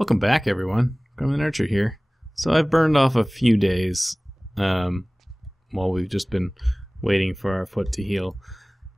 Welcome back, everyone. Cromulent Archer here. So I've burned off a few days um, while we've just been waiting for our foot to heal.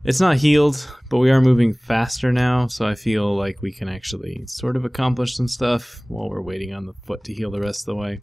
It's not healed, but we are moving faster now, so I feel like we can actually sort of accomplish some stuff while we're waiting on the foot to heal the rest of the way.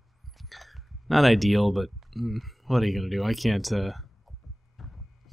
Not ideal, but mm, what are you gonna do? I can't, uh,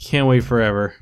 can't wait forever.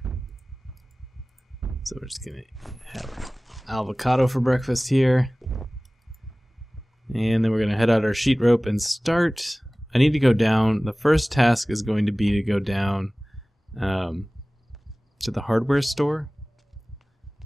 So we're just gonna have avocado for breakfast here. And then we're going to head out our sheet rope and start. I need to go down. The first task is going to be to go down um, to the hardware store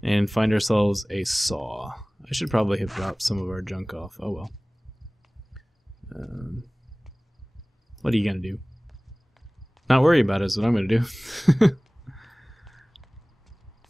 and find ourselves a saw. I should probably have dropped some of our junk off. Oh well. Um, what are you going to do? Not worry about it is what I'm going to do.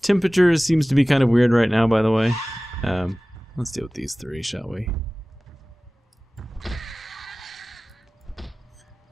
Temperature seems to be kind of weird right now, by the way. Um, let's deal with these three, shall we?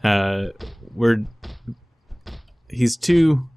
Uh, we're he's too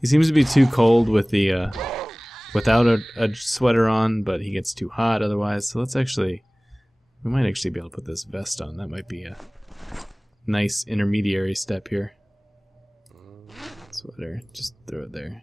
he seems to be too cold with the uh, without a, a sweater on, but he gets too hot otherwise. So let's actually we might actually be able to put this vest on. That might be a nice intermediary step here. Sweater, just throw it there.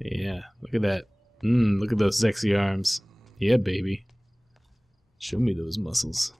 Yeah, look at that. Mmm, look at those sexy arms. Yeah, baby. Show me those muscles.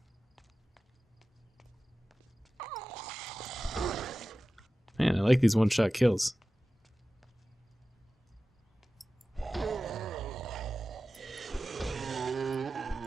Man, I like these one-shot kills.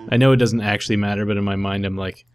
I know it doesn't actually matter, but in my mind I'm like,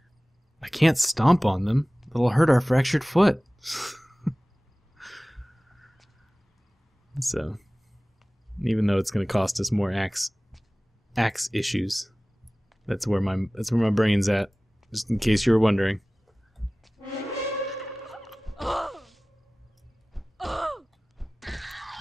I can't stomp on them. It'll hurt our fractured foot. so, even though it's going to cost us more axe axe issues, that's where my that's where my brain's at. Just in case you were wondering.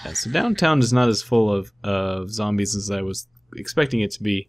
Yeah, so downtown is not as full of, of zombies as I was expecting it to be.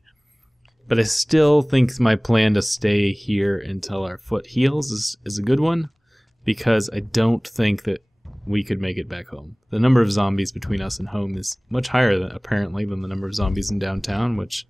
But I still think my plan to stay here until our foot heals is, is a good one. Because I don't think that we could make it back home. The number of zombies between us and home is much higher, than, apparently, than the number of zombies in downtown, which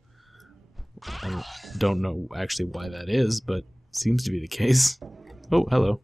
I don't know actually why that is, but seems to be the case. Oh, hello.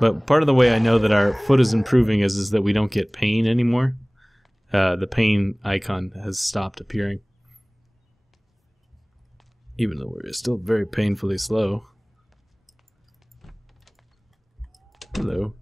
But part of the way I know that our foot is improving is, is that we don't get pain anymore. Uh, the pain icon has stopped appearing. Even though we're still very painfully slow. Hello.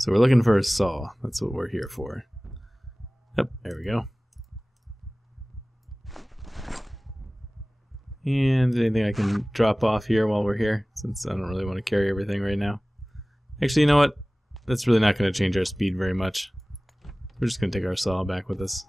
So we're looking for a saw. That's what we're here for. Yep, there we go. And anything I can drop off here while we're here, since I don't really want to carry everything right now. Actually, you know what? That's really not going to change our speed very much. We're just going to take our saw back with us.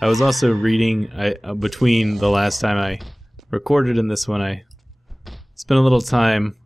I was also reading I, uh, between the last time I recorded and this one. I spent a little time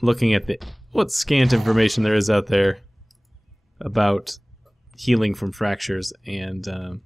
looking at the what scant information there is out there about healing from fractures and um,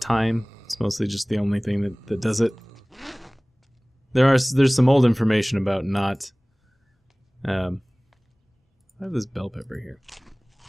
time. It's mostly just the only thing that, that does it. There are there's some old information about not. Um, I have this bell pepper here.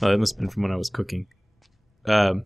Oh, that must have been from when I was cooking. Um,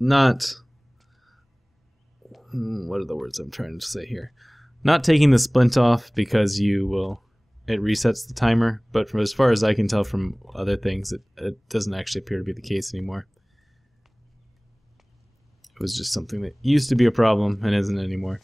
not. Hmm, what are the words I'm trying to say here? Not taking the splint off because you will it resets the timer, but from as far as I can tell from other things, it, it doesn't actually appear to be the case anymore. It was just something that used to be a problem and isn't anymore.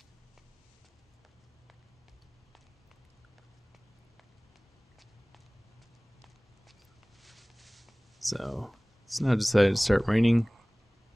So, it's now decided to start raining.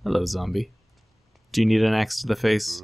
Hello, zombie. Do you need an axe to the face?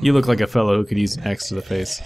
You look like a fellow who could use an axe to the face.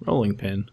Rolling pin.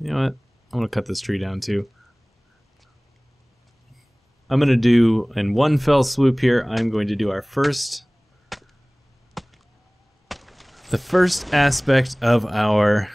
You know what? I want to cut this tree down too. I'm going to do, in one fell swoop here, I'm going to do our first the first aspect of our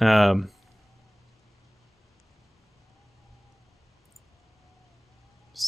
um,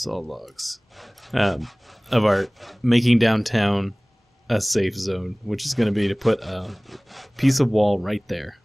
saw logs um, of our making downtown a safe zone, which is going to be to put a piece of wall right there.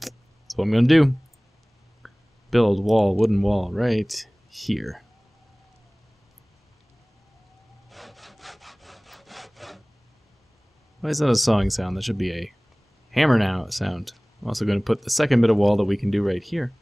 That's what I'm going to do. Build wall, wooden wall, right here. Why is that a sawing sound? That should be a hammer now sound. I'm also going to put the second bit of wall that we can do right here.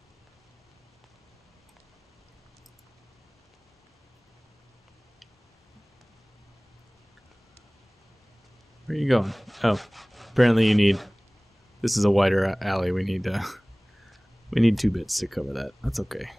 Where are you going? Oh, apparently you need... This is a wider alley. We need uh, we need two bits to cover that. That's okay.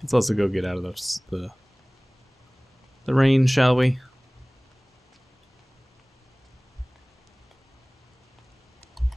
Let's also go get out of the the, the rain, shall we?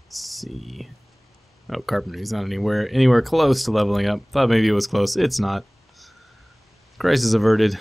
See. Oh, carpentry's not anywhere anywhere close to leveling up. Thought maybe it was close. It's not. Crisis averted.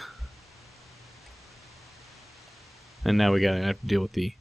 And now we gotta have to deal with the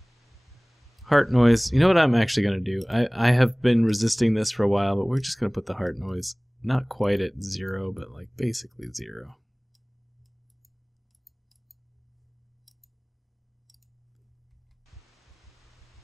heart noise. You know what I'm actually gonna do? I, I have been resisting this for a while, but we're just gonna put the heart noise not quite at zero, but like basically zero.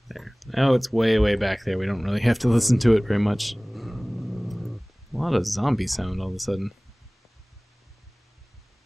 There. Now it's way, way back there. We don't really have to listen to it very much. A lot of zombie sound all of a sudden.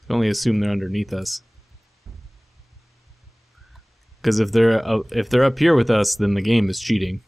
I can only assume they're underneath us. Because if they're uh, if they're up here with us, then the game is cheating.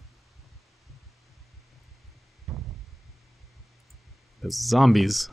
Because zombies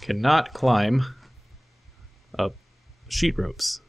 cannot climb up sheet ropes.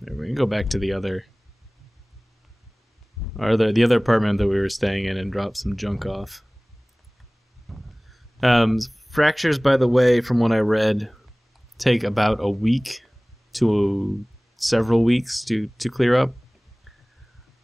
There, we can go back to the other, or the the other apartment that we were staying in and drop some junk off. Um, fractures, by the way, from what I read, take about a week to several weeks to to clear up.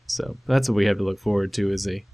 So that's what we have to look forward to is a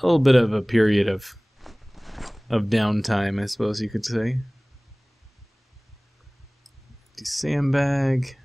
a little bit of a period of of downtime, I suppose you could say. The sandbag.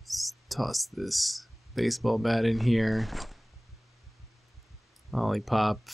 Let's toss this baseball bat in here. Lollipop.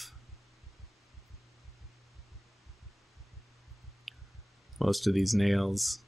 Most of these nails.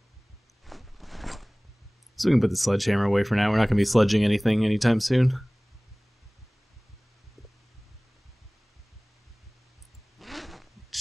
So we can put the sledgehammer away for now. We're not going to be sledging anything anytime soon.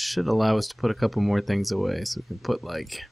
should allow us to put a couple more things away. So we can put like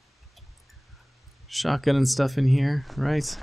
shotgun and stuff in here, right?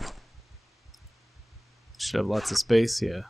Should have lots of space, yeah.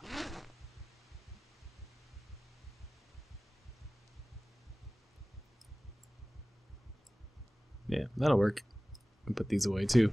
Yeah, that'll work. Put these away too.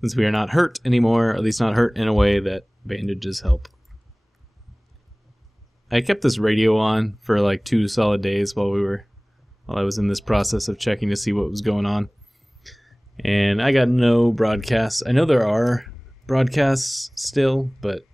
Since we are not hurt anymore, at least not hurt in a way that bandages help. I kept this radio on for like two solid days while we were while I was in this process of checking to see what was going on. And I got no broadcasts. I know there are broadcasts still, but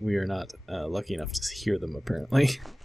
we are not uh, lucky enough to hear them apparently.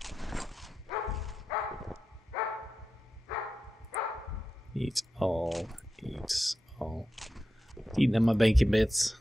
eat all, eat all. Eating up my bacon bits.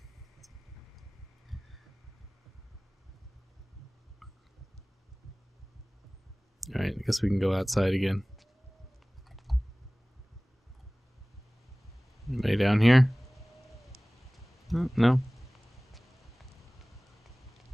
Alright, I guess we can go outside again. Anybody down here? Oh, no.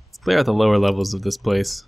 Let's clear out the lower levels of this place.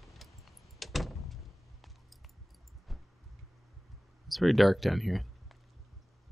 It's very dark down here.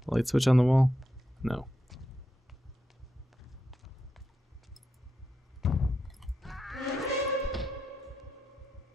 Light switch on the wall? No.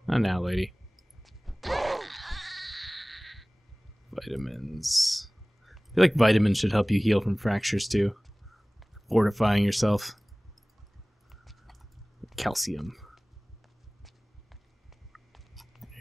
Not now, lady. Vitamins. I feel like vitamins should help you heal from fractures too. Fortifying yourself. Calcium.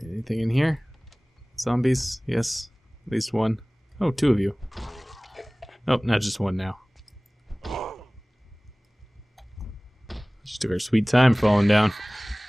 Anything in here? Zombies? Yes. At least one. Oh, two of you. Oh, not just one now. She took her sweet time falling down.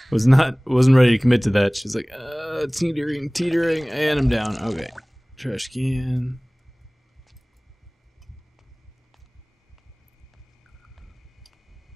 Was not wasn't ready to commit to that. She's like, uh, teetering, teetering, and I'm down. Okay, trash can.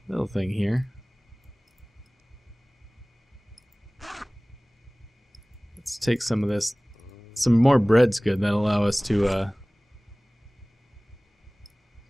Little thing here. Let's take some of this. Some more bread's good. That'll allow us to uh,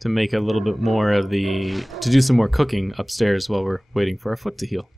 to make a little bit more of the to do some more cooking upstairs while we're waiting for our foot to heal.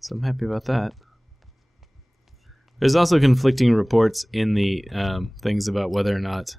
So I'm happy about that. There's also conflicting reports in the um, things about whether or not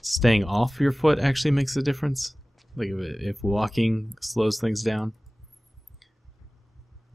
staying off your foot actually makes a difference. Like if, if walking slows things down.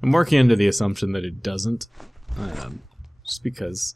I'm working under the assumption that it doesn't. Um, just because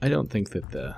I don't think that the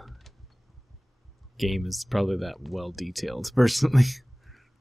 game is probably that well detailed, personally.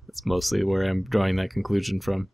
That's mostly where I'm drawing that conclusion from.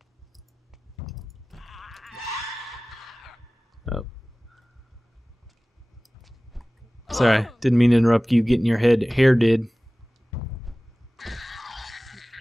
Oh. Sorry, oh. didn't mean to interrupt you getting your head hair did.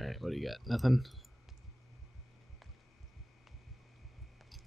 Alright, what do you got? Nothing?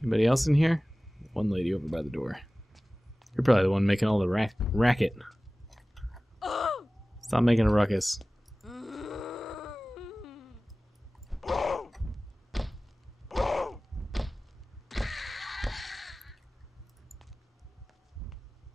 Anybody else in here? One lady over by the door. You're probably the one making all the ra racket. Stop making a ruckus.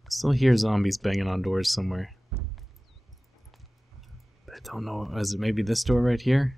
Still hear zombies banging on doors somewhere. I don't know. Is it maybe this door right here?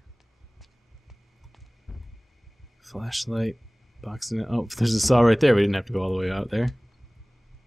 Flashlight. Boxing it. Oh, there's a saw right there. We didn't have to go all the way out there.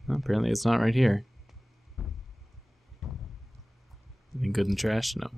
Well, apparently it's not right here. Anything good in trash? No.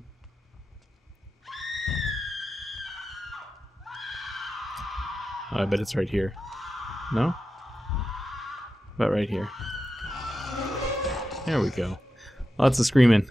Oh, I bet it's right here. No? About right here. There we go. Lots of screaming.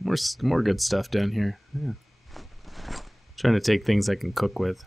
More, more good stuff down here. Yeah. Trying to take things I can cook with.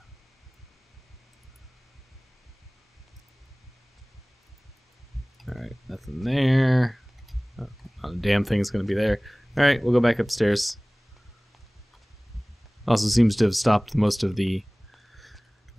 Alright, nothing there. Oh, not a damn thing is going to be there. Alright, we'll go back upstairs. Also seems to have stopped most of the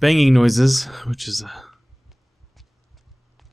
banging noises, which is a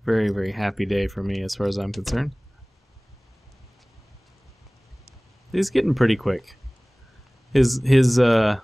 very, very happy day for me as far as I'm concerned. He's getting pretty quick. His his uh,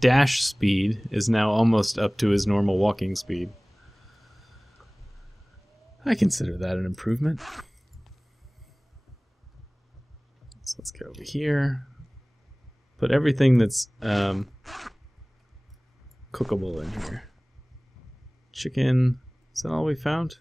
dash speed is now almost up to his normal walking speed. I consider that an improvement. So let's go over here. Put everything that's um, cookable in here. Chicken. Is that all we found?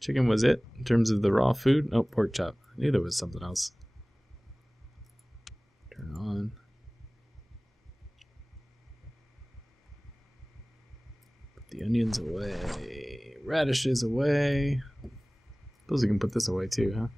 Chicken was it in terms of the raw food? Oh, pork chop. I knew there was something else. Turn on. Put the onions away. Radishes away. Suppose we can put this away too, huh?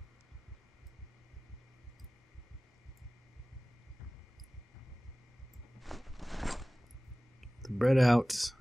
the bread out.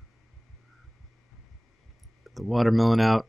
Put the watermelon out.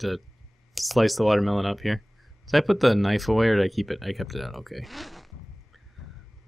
To slice the watermelon up here. Did I put the knife away or did I keep it? I kept it out. Okay.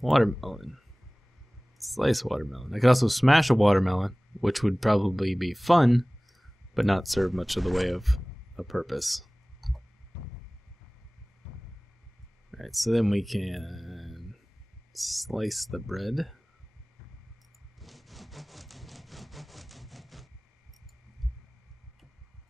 Watermelon. Slice watermelon. I could also smash a watermelon, which would probably be fun, but not serve much of the way of a purpose. Alright, so then we can slice the bread.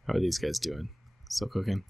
How are these guys doing? Still cooking?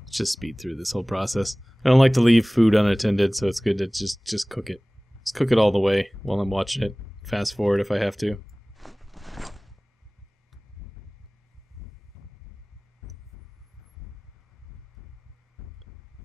Let's just speed through this whole process. I don't like to leave food unattended, so it's good to just just cook it. Just cook it all the way while I'm watching it. Fast forward if I have to.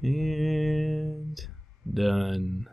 And done.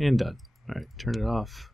And done. Alright, turn it off.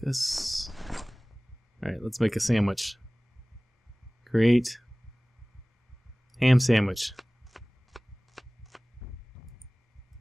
This. Alright, let's make a sandwich. Create ham sandwich.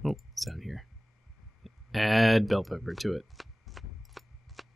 Oh, it's down here. Add bell pepper to it.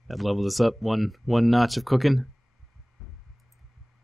That level this up one one notch of cooking.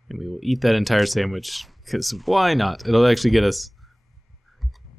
And we will eat that entire sandwich because why not? It'll actually get us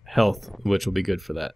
health, which will be good for that.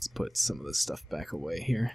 Let's put some of this stuff back away here.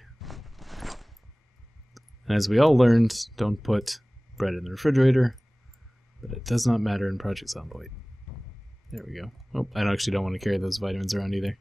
And as we all learned, don't put bread in the refrigerator, but it does not matter in Project Zomboid. There we go. Oh, I actually don't want to carry those vitamins around either.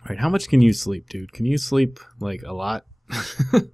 Alright, how much can you sleep, dude? Can you sleep, like, a lot? Could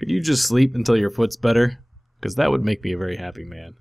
you just sleep until your foot's better? Because that would make me a very happy man.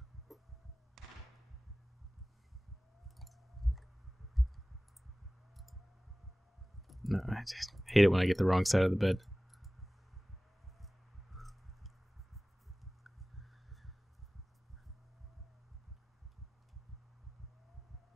No, I hate it when I get the wrong side of the bed.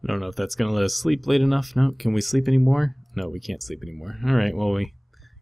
I don't know if that's going to let us sleep late enough. No, can we sleep anymore? No, we can't sleep anymore. All right, well, we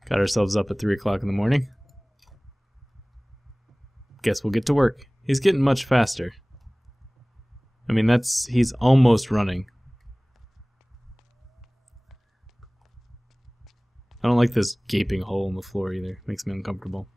got ourselves up at 3 o'clock in the morning. Guess we'll get to work. He's getting much faster. I mean, that's, he's almost running. I don't like this gaping hole in the floor either. It Makes me uncomfortable.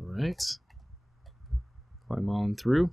Alright. Climb on through.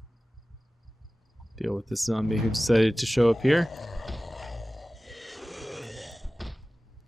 Deal with this zombie who decided to show up here.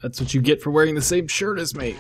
That's what you get for wearing the same shirt as me.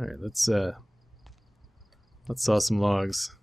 Alright, let's uh let's saw some logs.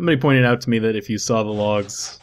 Somebody pointed out to me that if you saw the logs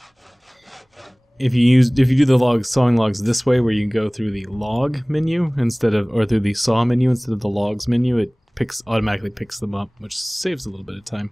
if you use if you do the log sawing logs this way where you go through the log menu instead of or through the saw menu instead of the logs menu it picks automatically picks them up which saves a little bit of time.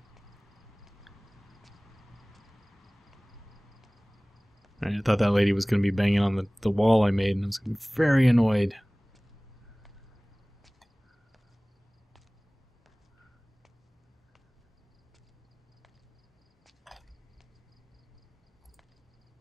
I thought that lady was going to be banging on the, the wall I made and I was very annoyed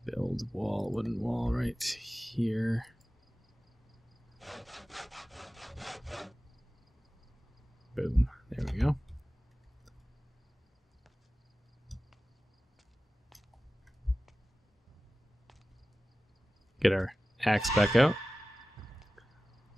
build wall, wooden wall right here. Boom. There we go. Get our axe back out.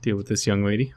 Deal with this young lady.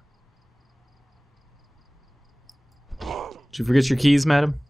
Did you forget your keys, madam?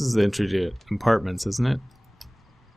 This is the entry to compartments, isn't it?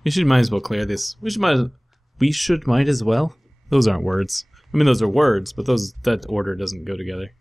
We should might as well clear this. We should might we should might as well. Those aren't words. I mean those are words, but those that order doesn't go together.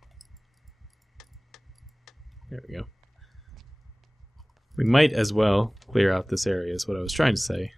There we go. We might as well clear out this area is what I was trying to say.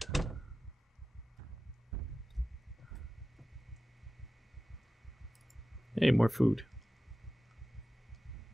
Hey, more food.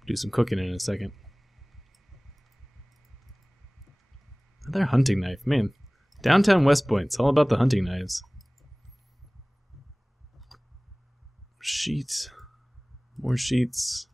Do some cooking in a second. Another hunting knife. Man, downtown West Point's all about the hunting knives. Sheets. More sheets.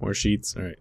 More sheets. Alright.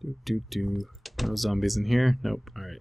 Do do do. No zombies in here. Nope. Alright.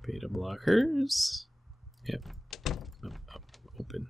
Beta blockers. Yep. Oh, oh, open.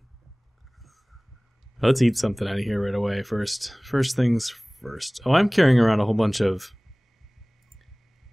Let's eat something out of here right away first. First things first. Oh, I'm carrying around a whole bunch of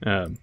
um,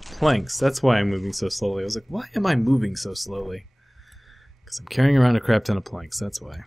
planks. That's why I'm moving so slowly. I was like, why am I moving so slowly? Because I'm carrying around a crap ton of planks. That's why.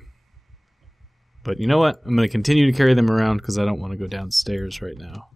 But you know what? I'm going to continue to carry them around because I don't want to go downstairs right now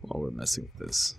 while we're messing with this.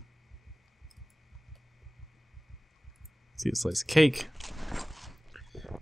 See a slice of cake.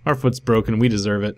Our foot's broken. We deserve it.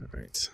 Alright.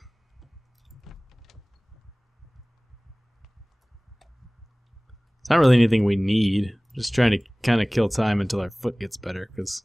It's not really anything we need. Just trying to kind of kill time until our foot gets better, because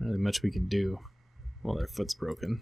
not really much we can do while our foot's broken.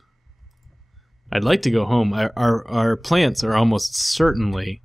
I'd like to go home. Our our, our plants are almost certainly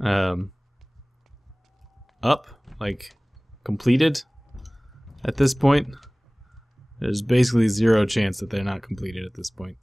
um, up, like completed at this point. There's basically zero chance that they're not completed at this point.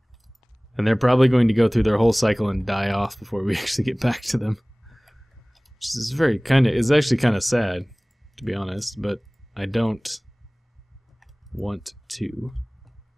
And they're probably going to go through their whole cycle and die off before we actually get back to them. Is very kind of, is actually kind of sad, to be honest, but I don't want to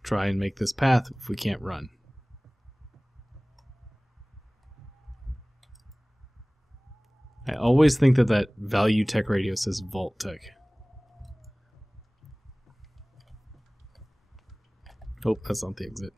try and make this path if we can't run. I always think that that ValuTech radio says Vault Tech. Oh, that's not the exit.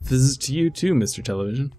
This is to you too, Mr. Television.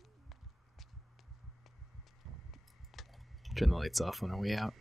Turn the lights off on our way out.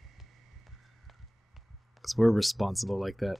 Because we're responsible like that.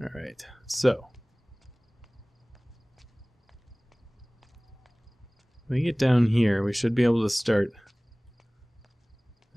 Alright, so. When we get down here, we should be able to start.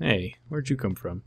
Hey, where'd you come from?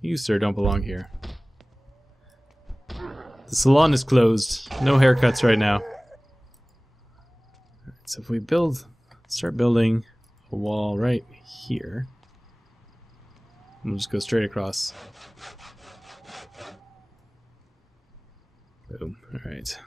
You, sir, don't belong here. The salon is closed. No haircuts right now. so if we build, start building a wall right here. We'll just go straight across. Boom. Alright.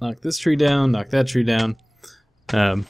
Knock this tree down, knock that tree down. Um,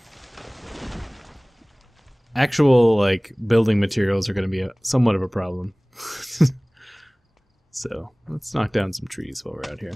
actual like building materials are going to be a, somewhat of a problem. so let's knock down some trees while we're out here.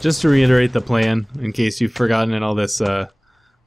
Just to reiterate the plan, in case you've forgotten in all this uh,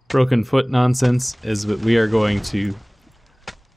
broken foot nonsense, is that we are going to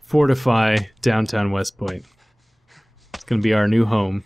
fortify downtown West Point. It's going to be our new home.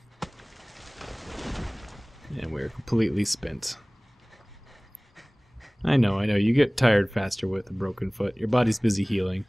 And we're completely spent. I know, I know, you get tired faster with a broken foot. Your body's busy healing.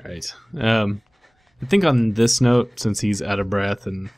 Alright, um, I think on this note, since he's out of breath and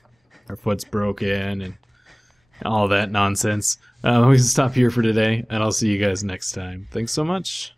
our foot's broken and all that nonsense, uh, we can stop here for today, and I'll see you guys next time. Thanks so much.